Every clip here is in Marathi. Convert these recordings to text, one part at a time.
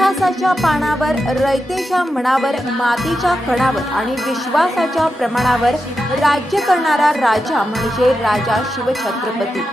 इतिहासाच्या पानावर रयतेच्या मनावर मातीच्या कणावर आणि विश्वासाच्या प्रमाणावर राज्य करणारा राजा म्हणजे राजा शिवछत्रपती.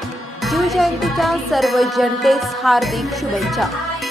शिवजयंतीच्या सर्व जनतेस हार्दिक शुभेच्छा.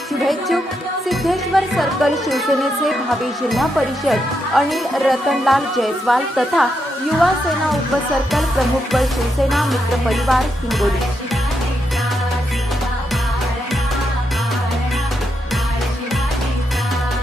शुभेच्छुक सिद्धेश्वर सर्कल शिवसेनेचे भावी जिल्हा परिषद अनिल रतनलाल जयस्वाल तथा युवा सेना उपसर्कल प्रमुख व शिवसेना मित्र परिवार हिंगोली.